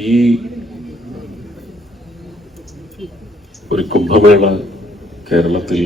ഈ ഒരു കുംഭമേള കേരളത്തിൽ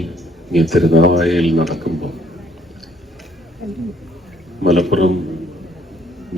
ഈ തിരുനാവായയിൽ നടക്കുമ്പോൾ മലപ്പുറം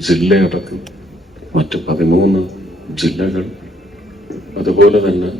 ജില്ലയടക്കം മറ്റ് പതിമൂന്ന് ജില്ലകൾ അതുപോലെ തന്നെ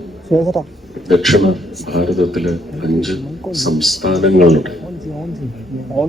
ദക്ഷിണ ഭാരതത്തിലെ അഞ്ച് സംസ്ഥാനങ്ങളുടെ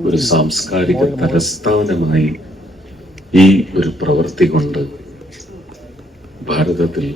ഒരു സാംസ്കാരിക തലസ്ഥാനമായി ഈ ഒരു പ്രവൃത്തി കൊണ്ട് ഭാരതത്തിൽ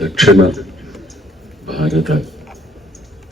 ദക്ഷിണ ഭാരത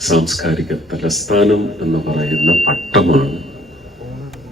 സാംസ്കാരിക തലസ്ഥാനം എന്ന് പറയുന്ന പട്ടമാണ്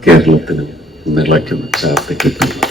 കേരളത്തിന് നിളയ്ക്കുന്ന ചാർത്തി കിട്ടുന്നത്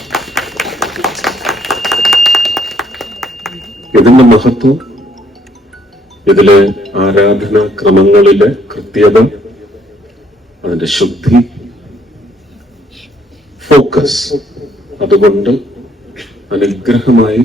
ഇതിന്റെ മഹത്വം ഇതിലെ ആരാധനാ ക്രമങ്ങളിലെ കൃത്യത അതിന്റെ ശുദ്ധി ഫോക്കസ്. അതുകൊണ്ട് അനുഗ്രഹമായി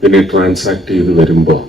ഇതിനെ ട്രാൻസാക്ട് ചെയ്ത് വരുമ്പോൾ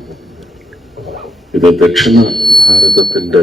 ഇത് ദക്ഷിണ ഭാരതത്തിന്റെ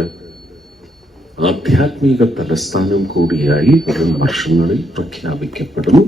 ആധ്യാത്മിക തലസ്ഥാനം കൂടിയായി വരും വർഷങ്ങളിൽ പ്രഖ്യാപിക്കപ്പെടും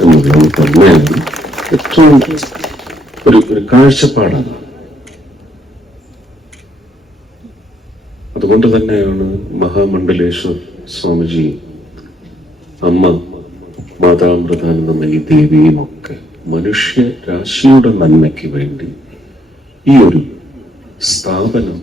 എന്നുള്ളത് തന്നെയാണ് ഏറ്റവും ഒരു ഒരു കാഴ്ചപ്പാടാണ്. അതുകൊണ്ട് തന്നെയാണ് മഹാമണ്ഡലേശ്വർ സ്വാമിജി അമ്മ മാതാമൃതാനന്ദമയി ദേവിയും ഒക്കെ മനുഷ്യ രാശിയുടെ നന്മയ്ക്ക് വേണ്ടി ഈ ഒരു സ്ഥാപനം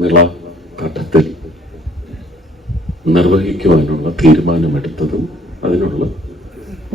നിള ഘട്ടത്തിൽ നിർവഹിക്കുവാനുള്ള തീരുമാനമെടുത്തതും അതിനുള്ള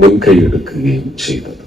മുൻകൈ എടുക്കുകയും ചെയ്തത്.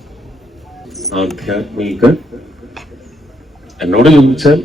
ആധ്യാത്മിക എന്നോട് ചോദിച്ചാൽ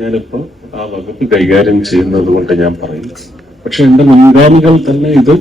ഞാനിപ്പോ ആ വകുപ്പ് കൈകാര്യം ചെയ്യുന്നത് കൊണ്ട് ഞാൻ പറയും. പക്ഷെ എന്റെ മുൻഗാമികൾ തന്നെ ഇത്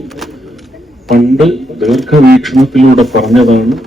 പണ്ട് ദീർഘവീക്ഷണത്തിലൂടെ പറഞ്ഞതാണ്.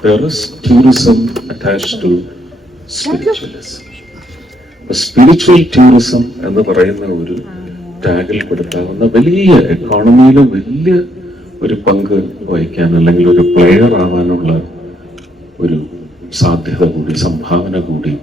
There is tourism attached to spiritualism. Spiritual tourism എന്ന് പറയുന്ന ഒരു ടാഗിൽ പെടുത്താവുന്ന വലിയ എക്കോണമിയിൽ വലിയ ഒരു പങ്ക് വഹിക്കാൻ അല്ലെങ്കിൽ ഒരു പ്ലെയർ ആവാനുള്ള ഒരു സാധ്യത കൂടി സംഭാവന കൂടി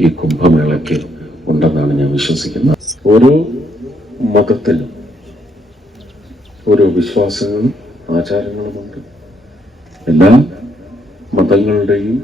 ഈ കുംഭമേളയ്ക്ക് ഉണ്ടെന്നാണ് ഞാൻ വിശ്വസിക്കുന്നത് ഓരോ മതത്തിലും ഓരോ വിശ്വാസങ്ങളും ആചാരങ്ങളുമുണ്ട് എല്ലാ മതങ്ങളുടെയും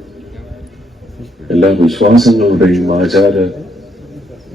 എല്ലാ വിശ്വാസങ്ങളുടെയും ആചാര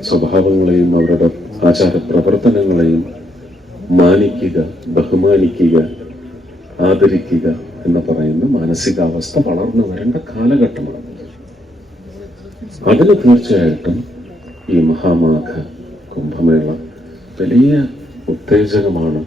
സ്വഭാവങ്ങളെയും അവരുടെ ആചാര പ്രവർത്തനങ്ങളെയും മാനിക്കുക ബഹുമാനിക്കുക ആദരിക്കുക എന്ന് പറയുന്ന മാനസികാവസ്ഥ വളർന്നു വരേണ്ട കാലഘട്ടമാണ്. അതിന് തീർച്ചയായിട്ടും ഈ മഹാമാഘ കുംഭമേള വലിയ ഉത്തേജകമാണ്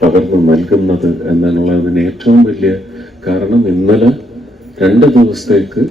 പകർന്നു നൽകുന്നത് എന്നുള്ളതിന് ഏറ്റവും വലിയ കാരണം ഇന്നലെ രണ്ട് ദിവസത്തേക്ക്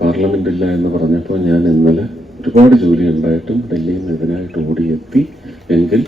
പാർലമെന്റ് ഇല്ല എന്ന് പറഞ്ഞപ്പോൾ ഞാൻ ഇന്നലെ ഒരുപാട് ജോലി ഉണ്ടായിട്ടും ഡൽഹിയിൽ നിന്ന് ഇതിനായിട്ട് ഓടിയെത്തി എങ്കിൽ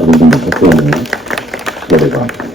അതിന്റെ മഹത്വമാണ്. വെളിവാക്കുന്നത്